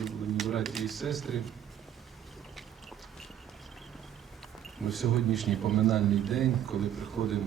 Улюблені браті і сестри. Ми в сьогоднішній поминальний день, коли приходимо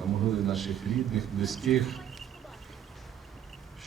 на могили наших рідних, близьких,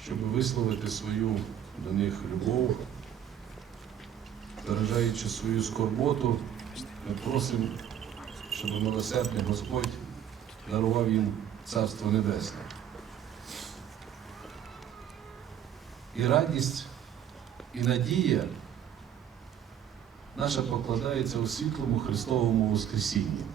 щоб висловити свою до них любов, виражаючи свою скорботу, ми просимо, щоб милосердний Господь дарував їм Царство Небесне. І радість, і надія наша покладається у світлому Христовому Воскресінні.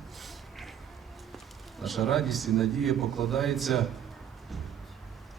Наша радість і надія покладається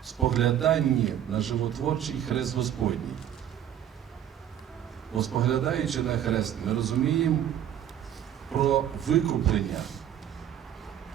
в спогляданні на животворчий хрест Господній. Бо споглядаючи на хрест, ми розуміємо про викуплення,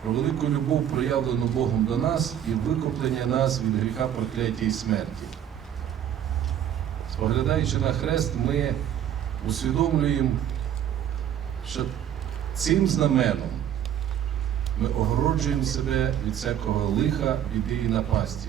про велику любов, проявлену Богом до нас, і викуплення нас від гріха, прокляття і смерті. Споглядаючи на хрест, ми усвідомлюємо, що цим знаменом ми огороджуємо себе від всякого лиха, біди і напасті.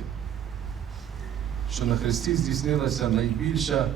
Що на Христі здійснилася найбільша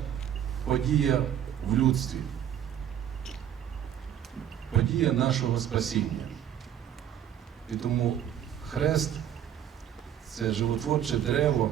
подія в людстві, подія нашого спасіння. І тому хрест це животворче дерево,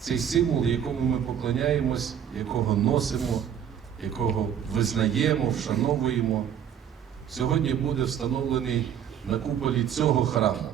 цей символ, якому ми поклоняємось, якого носимо, якого визнаємо, вшановуємо, сьогодні буде встановлений на куполі цього храму,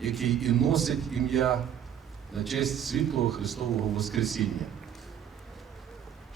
який і носить ім'я на честь світлого Христового Воскресіння.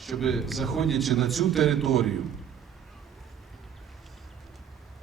Щоб, заходячи на цю територію,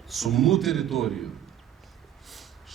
сумну територію,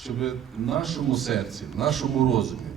щоб в нашому серці, в нашому розумі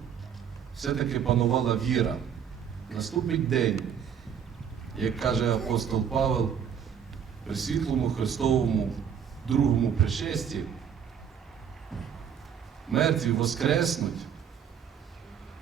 все-таки панувала віра. Наступить день, як каже апостол Павел, при світлому Христовому другому пришесті, мертві воскреснуть,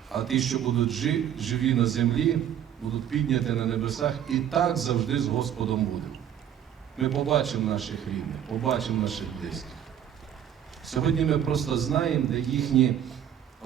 а ті, що будуть жи- живі на землі, будуть підняті на небесах і так завжди з Господом будемо. Ми побачимо наших рідних, побачимо наших близьких. Сьогодні ми просто знаємо, де їхні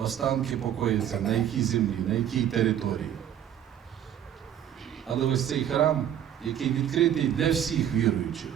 останки покояться, на якій землі, на якій території. Але ось цей храм, який відкритий для всіх віруючих,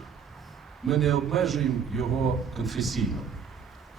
ми не обмежуємо його конфесійно.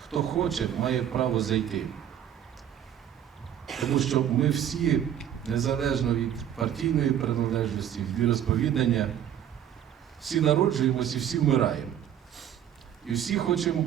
Хто хоче, має право зайти. Тому що ми всі, незалежно від партійної приналежності, від віросповідання, всі народжуємося і всі вмираємо. І всі хочемо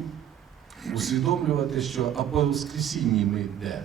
усвідомлювати, що а Воскресінні ми де,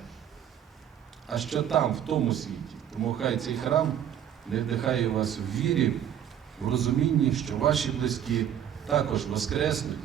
а що там, в тому світі. Тому хай цей храм не вдихає вас в вірі, в розумінні, що ваші близькі також воскреснуть,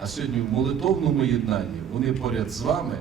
а сьогодні в молитовному єднанні вони поряд з вами,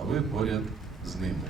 а ви поряд з ними.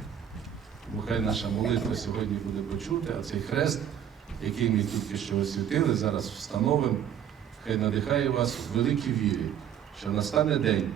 Тому хай наша молитва сьогодні буде почута, а цей хрест, який ми тільки що освітили, зараз встановимо, хай надихає вас в великій вірі, що настане день,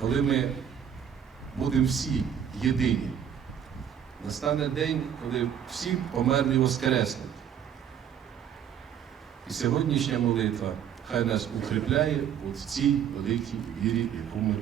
коли ми будемо всі єдині. Настане день, коли всі померлі воскреснуть. І сьогоднішня молитва хай нас укріпляє в цій великій вірі, яку ми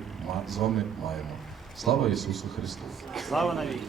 з вами маємо. Слава Ісусу Христу! Слава навіки!